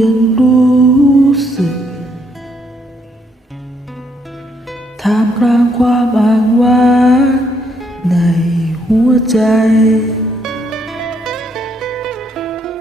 ยังรู้สึกถามกลางความอ้างว้างในหัวใจ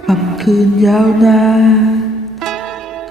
ค่ำคืนยาวนาน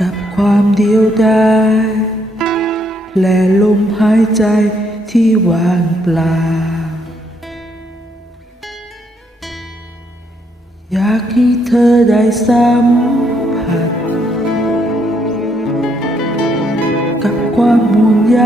กับความเดียวดายและลมหายใจที่ว่างเปล่า อยากให้เธอได้ซ้ำ กับความห่วงใย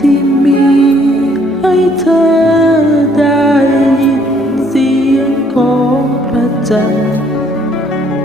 ที่มีให้เธอได้ยินเสียงของพระจันทร์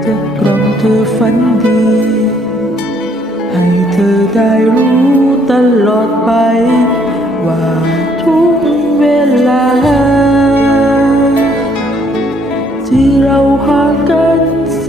จะกล่อมเธอฝันดี ให้เธอได้รู้ตลอดไป ว่าทุกเวลา ที่เราห่างกันแส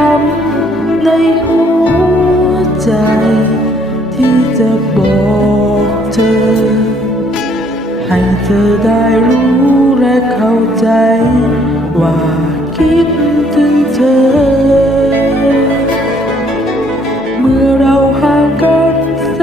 ำในหัวใจ ที่จะบอกเธอ ให้เธอได้รู้และเข้าใจ ว่าคิดถึงเธอ เมื่อเราห่างกันแส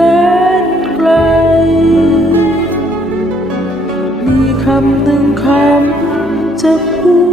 นไกล มีคำหนึ่งคำจะพูด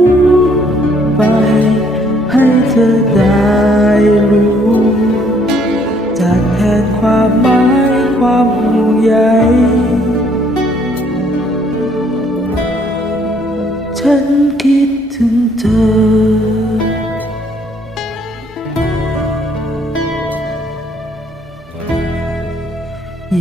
ความหมายความห่วงใยฉันคิดถึงเธอ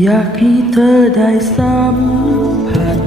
อยากให้เธอได้สัมผัส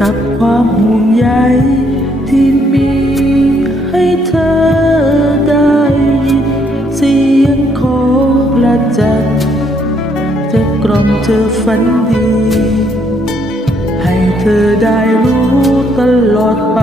กับความห่วงใยที่ ล่อมเธอฝันดี ให้เธอได้รู้ตลอดไป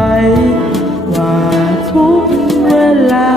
ว่าทุกเวลา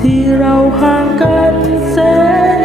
ที่เราห่างกันแส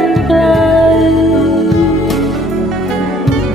นไกล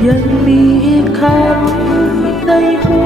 ยังมีอีกคำในหั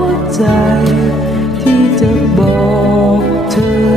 วใจ ที่จะบอกเธอ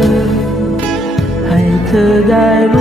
ให้เธอได้รู้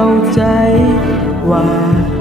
เข้าใจ ว่า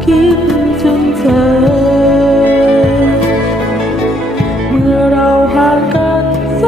คิดถึงเธอ เมื่อเราห่างกันแส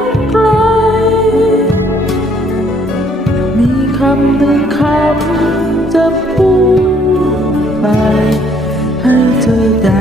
นไกล มีคำหนึ่งคำจะพูดไป ให้เธอได้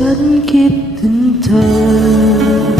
ฉันคิดถึงเธอ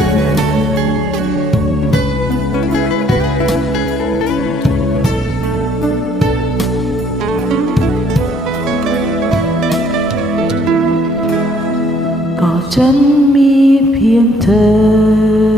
ก็ฉันมีเพียงเธอ